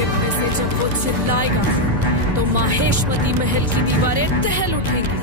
गिप से जब वो चिल्लाएगा तो माहेश्वती महल की दीवारें टहल उठेंगी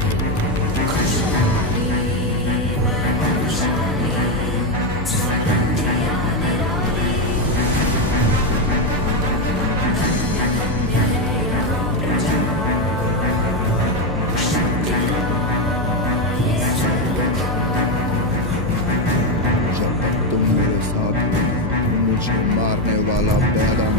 खुशहाली खुशहाली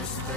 Shiva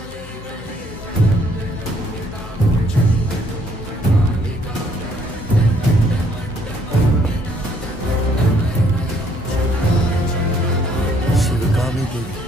Devi.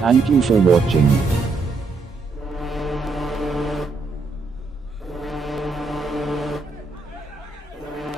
Thank you for watching.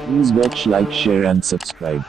Please watch, like, share and subscribe.